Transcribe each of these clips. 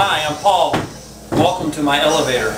Hi, I'm Paul. Welcome to my elevator.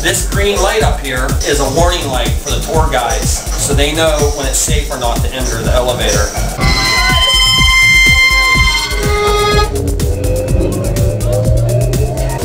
This green light up here is a warning light for the tour guides, so they know when it's safe or not to enter the elevator.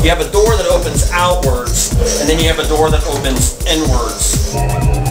You have a door that opens outwards, and then you have a door that opens inwards.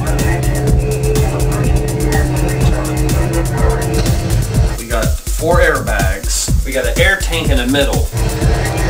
Airbags. We got an air tank in the middle.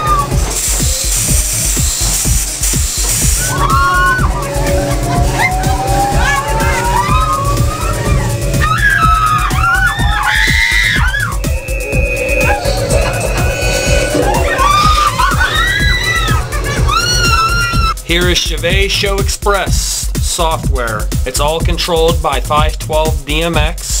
Here is Chauvet ShowXpress software. It's all controlled by 512 DMX.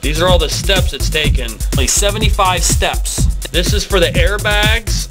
These are all the steps it's taken. Only 75 steps. This is for the airbags,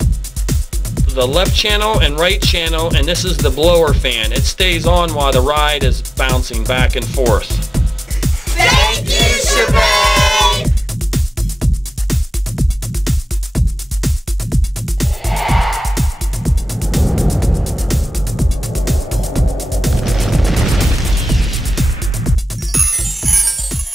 the left channel and right channel, and this is the blower fan. It stays on while the ride is bouncing back and forth.